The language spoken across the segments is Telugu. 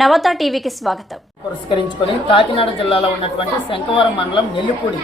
నవత టీవీకి స్వాగతం. పురస్కరించుకొని కాకినాడ జిల్లాలో ఉన్నటువంటి శంకవరం మండలం నెల్లిపూడి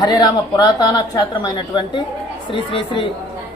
హరిరామ పురాతన క్షేత్రమైనటువంటి శ్రీ శ్రీ శ్రీ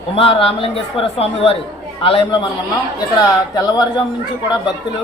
ఉమా రామలింగేశ్వర స్వామి వారి ఆలయంలో మనం ఉన్నాం. ఇక్కడ తెల్లవారుజాము నుంచి కూడా భక్తులు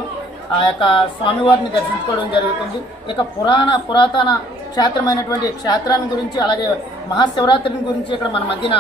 ఆ యొక్క స్వామివారిని దర్శించుకోవడం జరుగుతుంది. ఇక పురాణ పురాతన క్షేత్రమైనటువంటి క్షేత్రాన్ని గురించి అలాగే మహాశివరాత్రిని గురించి ఇక్కడ మన మధ్యన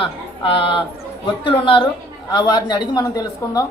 భక్తులు ఉన్నారు. ఆ, వారిని అడిగి మనం తెలుసుకుందాం.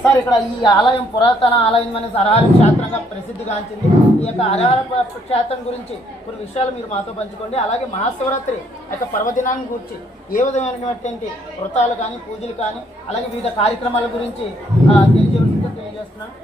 సార్ ఇక్కడ ఈ ఆలయం పురాతన ఆలయం అనేది అరహార క్షేత్రంగా ప్రసిద్ధిగాంచింది. ఈ యొక్క అరహార క్షేత్రం గురించి కొన్ని విషయాలు మీరు మాతో పంచుకోండి. అలాగే మహాశివరాత్రి యొక్క పర్వదినాన్ని గురించి ఏ విధమైనటువంటి వృతాలు కానీ పూజలు కానీ అలాగే వివిధ కార్యక్రమాల గురించి ఆ, తెలియజేస్తున్నాను.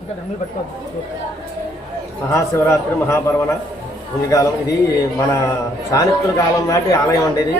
ఇంకా డమ్ములు పట్టుకోవచ్చు మహాశివరాత్రి మహాపర్వణ పుణ్యకాలం ఇది మన చాణక్యుల కాలం నాటి ఆలయం అండి ఇది.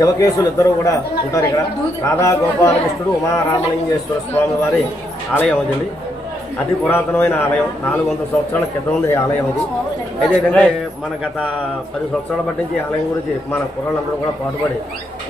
శివకేశులు ఇద్దరు కూడా ఉంటారు ఇక్కడ. రాధా గోపాలకృష్ణుడు ఉమారామలింగేశ్వర స్వామి వారి ఆలయం అది. అతి పురాతనమైన ఆలయం. నాలుగు వందల సంవత్సరాల క్రితం ఉంది ఈ ఆలయం ఇది అయితే ఏంటంటే మన గత పది సంవత్సరాల బట్టి నుంచి ఈ ఆలయం గురించి మన కుర్రాళ్ళందరూ కూడా పాటుపడి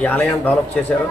ఈ ఆలయాన్ని డెవలప్ చేశారు.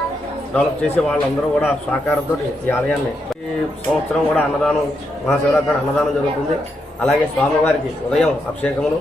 డెవలప్ చేసి వాళ్ళందరూ కూడా సహకారంతో ఈ ఆలయాన్ని ఈ సంవత్సరం కూడా అన్నదానం మహాశివరాత్రి అన్నదానం జరుగుతుంది. అలాగే స్వామివారికి ఉదయం అభిషేకములు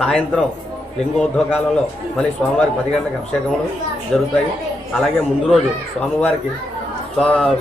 సాయంత్రం లింగోద్వకాలంలో మళ్ళీ స్వామివారికి పది గంటలకు అభిషేకములు జరుగుతాయి. అలాగే ముందు రోజు స్వామివారికి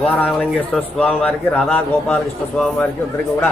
వారామలింగేశ్వర స్వామివారికి రాధా గోపాలకృష్ణ స్వామివారికి ఇద్దరికి కూడా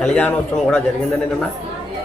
కళ్యాణోత్సవం కూడా జరిగిందని నిన్న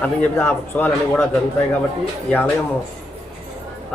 అందుకని చెప్పి ఆ ఉత్సవాలన్నీ కూడా జరుగుతాయి కాబట్టి ఈ ఆలయం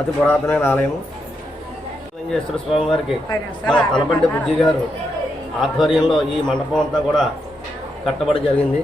అతి పురాతనమైన ఆలయము. లింగేశ్వర స్వామివారికి మన తలబండి బుజ్జి గారు ఆధ్వర్యంలో ఈ మండపం అంతా కూడా కట్టబడి జరిగింది.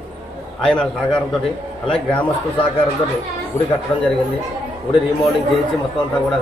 ఆయన సహకారంతో అలాగే గ్రామస్తుల సహకారంతో గుడి కట్టడం జరిగింది. గుడి రీమోడలింగ్ చేయించి మొత్తం అంతా కూడా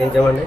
చేయించామండి.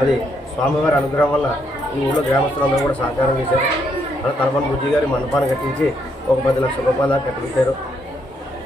అది స్వామివారి అనుగ్రహం వల్ల ఈ ఊళ్ళో గ్రామస్తులందరూ కూడా సహకారం చేశారు. అలా తలబండి బుజ్జి గారి మండపాన్ని కట్టించి ఒక పది లక్షల రూపాయల దాకా కట్టించారు.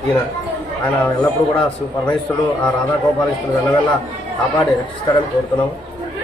ఈయన ఆయన ఎల్లప్పుడూ కూడా శివ పరమేశ్వరుడు ఆ రాధా గోపాలేశ్వరుడు వెళ్ళవెళ్ళ కాపాడి రక్షిస్తాడని కోరుతున్నాము.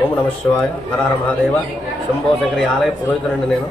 ఓం నమ శివాయ. హరహర మహాదేవ. శంభో శంకరి ఆలయ పురోహితులండి నేను.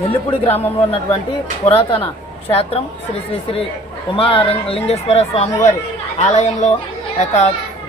నెల్లిపూడి గ్రామంలో ఉన్నటువంటి పురాతన క్షేత్రం శ్రీ శ్రీ శ్రీ ఉమా లింగేశ్వర స్వామివారి ఆలయంలో యొక్క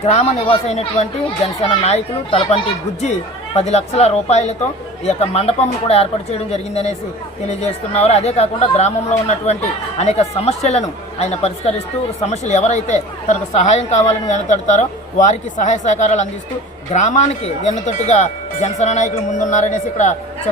గ్రామ నివాసైనటువంటి జనసేన నాయకులు తలపంటి గుజ్జి పది లక్షల రూపాయలతో ఈ యొక్క మండపం కూడా ఏర్పాటు చేయడం జరిగిందనేసి తెలియజేస్తున్నారు అదే కాకుండా గ్రామంలో ఉన్నటువంటి అనేక సమస్యలను ఆయన పరిష్కరిస్తూ సమస్యలు ఎవరైతే తనకు సహాయం కావాలని వెనుతడతారో వారికి సహాయ సహకారాలు అందిస్తూ గ్రామానికి వెన్నుతట్టుగా జనసేన నాయకులు ముందున్నారనేసి ఇక్కడ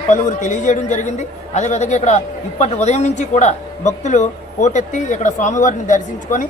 పలువురు తెలియజేయడం జరిగింది. అదేవిధంగా ఇక్కడ ఇప్పటి ఉదయం నుంచి కూడా భక్తులు పోటెత్తి ఇక్కడ స్వామివారిని దర్శించుకొని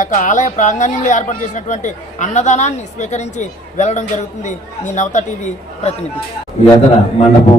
యొక్క ఆలయ ప్రాంగణంలో ఏర్పాటు చేసినటువంటి అన్నదానాన్ని స్వీకరించి వెళ్ళడం జరుగుతుంది. మీ నవత టీవీ ప్రతినిధి. ఎదర మండపం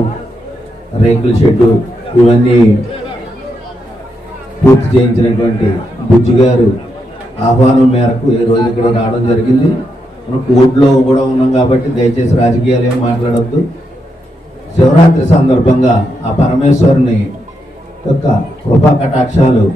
రేకుల షెడ్డు ఇవన్నీ పూర్తి చేయించినటువంటి బుజ్జి గారు ఆహ్వానం మేరకు ఈ రోజు ఇక్కడ రావడం జరిగింది. మనం కోర్టులో కూడా ఉన్నాం కాబట్టి దయచేసి రాజకీయాలు ఏం మాట్లాడద్దు. శివరాత్రి సందర్భంగా ఆ పరమేశ్వరుని యొక్క కృపా కటాక్షాలు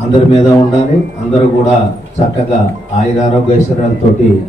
అందరి మీద ఉండాలి. అందరూ కూడా చక్కగా ఆయురారోగ్యశ్వరాలతోటి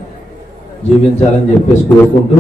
జీవించాలని చెప్పేసి కోరుకుంటూ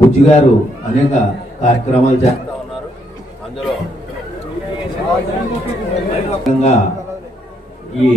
బుజ్జి గారు అనేక కార్యక్రమాలు చేస్తా ఉన్నారు అందులో ఈ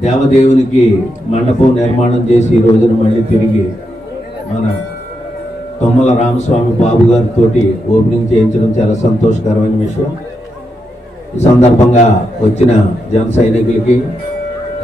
దేవదేవునికి మండపం నిర్మాణం చేసి ఈ రోజున మళ్ళీ తిరిగి మన తొమ్మల రామస్వామి బాబు గారితో ఓపెనింగ్ చేయించడం చాలా సంతోషకరమైన విషయం. ఈ సందర్భంగా వచ్చిన జన సైనికులకి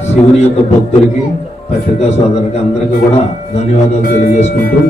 శివుని యొక్క భక్తులకి పత్రికా సోదరులకి అందరికీ కూడా ధన్యవాదాలు తెలియజేసుకుంటూ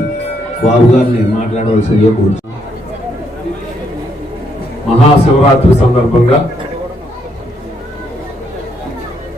బాబు గారిని మాట్లాడవలసిందిగా కోరుతున్నాను మహాశివరాత్రి సందర్భంగా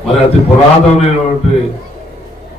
మరి అతి పురాతనమైనటువంటి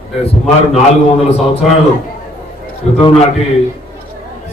అంటే సుమారు నాలుగు వందల సంవత్సరాలు క్రితం నాటి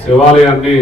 శివాలయాన్ని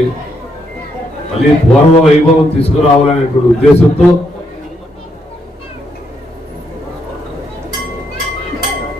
మళ్ళీ పూర్వ వైభవం తీసుకురావాలనేటువంటి ఉద్దేశంతో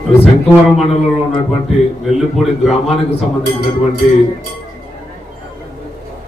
మరి శంఖవరం మండలంలో ఉన్నటువంటి వెల్లిపూడి గ్రామానికి సంబంధించినటువంటి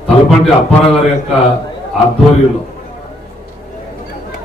తలపంటి అప్పారావు గారి యొక్క ఆధ్వర్యంలో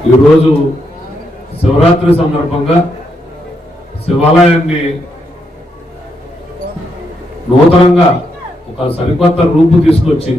ఈరోజు శివరాత్రి సందర్భంగా శివాలయాన్ని నూతనంగా ఒక సరికొత్త రూపు తీసుకొచ్చి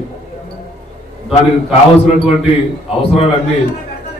దానికి కావలసినటువంటి అవసరాలన్నీ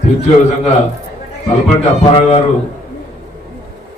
తీర్చే విధంగా తలపంటి అప్పారావు గారు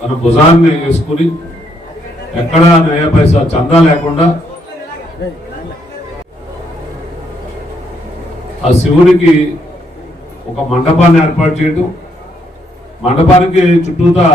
తన భుజాన్ని వేసుకుని ఎక్కడా నయ పైసా చందా లేకుండా ఆ శివునికి ఒక మండపాన్ని ఏర్పాటు చేయటం మండపానికి చుట్టూతా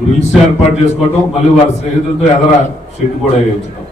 గ్రిల్స్ ఏర్పాటు చేసుకోవటం మళ్ళీ వారి స్నేహితులతో ఎదర షెడ్ కూడా వేయించడం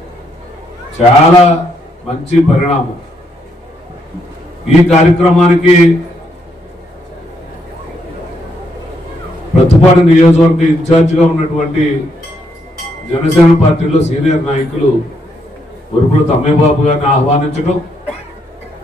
చాలా మంచి పరిణామం. ఈ కార్యక్రమానికి ప్రతిపాడు నియోజకవర్గ ఇన్ఛార్జిగా ఉన్నటువంటి జనసేన పార్టీలో సీనియర్ నాయకులు ఉరుపుల తమ్మయ్యబాబు గారిని ఆహ్వానించడం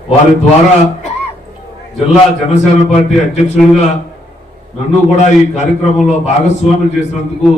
వారి ద్వారా జిల్లా జనసేన పార్టీ అధ్యక్షుడిగా నన్ను కూడా ఈ కార్యక్రమంలో భాగస్వామ్యం చేసినందుకు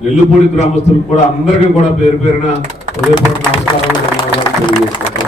నెల్లిపూడి గ్రామస్తులకు కూడా అందరికీ కూడా పేరు పేరిన హృదయపూర్వక నమస్కారాలు ధన్యవాదాలు తెలియజేసుకుంటా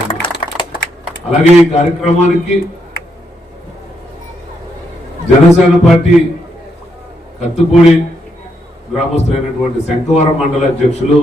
అలాగే ఈ కార్యక్రమానికి జనసేన పార్టీ కత్తుపూడి గ్రామస్తులైనటువంటి శంఖవరం మండల అధ్యక్షులు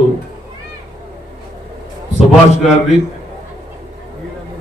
సుభాష్ గారిని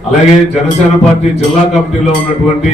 అలాగే జనసేన పార్టీ జిల్లా కమిటీలో ఉన్నటువంటి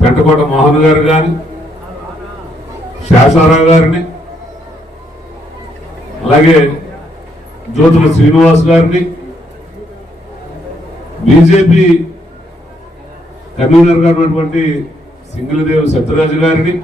పెంటకోట మోహన్ గారు గాని శేషారావు గారిని అలాగే జ్యోతుల శ్రీనివాస్ గారిని బీజేపీ కన్వీనర్గా ఉన్నటువంటి సింగిలదేవి సత్యరాజు గారిని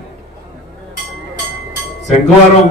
శంఖవరం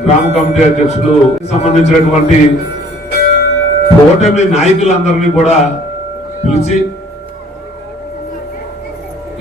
గ్రామ కమిటీ అధ్యక్షులు సంబంధించినటువంటి కూటమి నాయకులందరినీ కూడా పిలిచి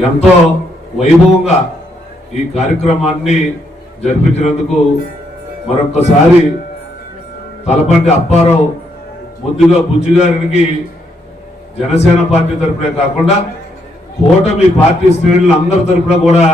ఎంతో వైభవంగా ఈ కార్యక్రమాన్ని జరిపించినందుకు మరొక్కసారి తలపంటి అప్పారావు ముద్దుగా బుజ్జిగారికి జనసేన పార్టీ తరఫునే కాకుండా కూటమి పార్టీ శ్రేణులు అందరి తరఫున కూడా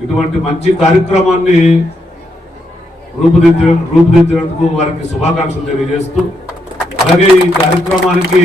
ఇటువంటి మంచి కార్యక్రమాన్ని రూపుదిద్దిన రూపుదిద్దినందుకు వారికి శుభాకాంక్షలు తెలియజేస్తూ అలాగే ఈ కార్యక్రమానికి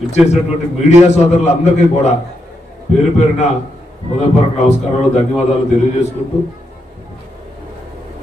ఇచ్చేసినటువంటి మీడియా సోదరులందరికీ కూడా పేరు పేరున హృదయపూర్వక నమస్కారాలు ధన్యవాదాలు తెలియజేసుకుంటూ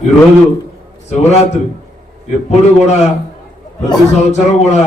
ఈరోజు శివరాత్రి ఎప్పుడు కూడా ప్రతి సంవత్సరం కూడా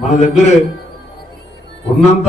మన దగ్గరే ఉన్నంత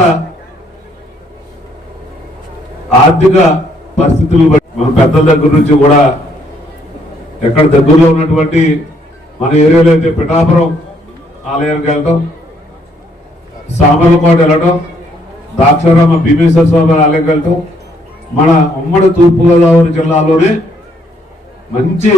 ఆర్థిక పరిస్థితులు బట్టి మన పెద్దల దగ్గర నుంచి కూడా ఎక్కడ దగ్గరలో ఉన్నటువంటి మన ఏరియాలో అయితే పిఠాపురం ఆలయానికి వెళ్తాం సామర్లకోట వెళ్ళటం దాక్షారామ భీమేశ్వర స్వామి ఆలయానికి వెళ్తాం మన ఉమ్మడి తూర్పుగోదావరి జిల్లాలోనే మంచి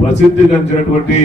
ప్రసిద్ధి గంచినటువంటి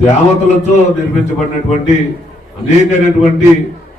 దేవతలతో నిర్మించబడినటువంటి అనేకమైనటువంటి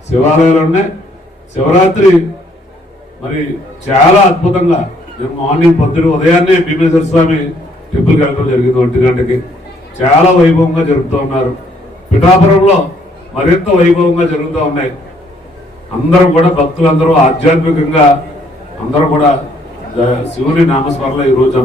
శివాలయాలు ఉన్నాయి. శివరాత్రి మరి చాలా అద్భుతంగా నేను మార్నింగ్ పొద్దున ఉదయాన్నే భీమేశ్వర స్వామి ట్రిపుల్ వెళ్ళడం జరిగింది ఒంటి గంటకి. చాలా వైభవంగా జరుపుతూ ఉన్నారు. పిఠాపురంలో మరింత వైభవంగా జరుగుతూ ఉన్నాయి. అందరం కూడా భక్తులందరూ ఆధ్యాత్మికంగా అందరూ కూడా శివుని నామస్మరణ ఈ రోజు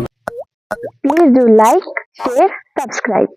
please do like share subscribe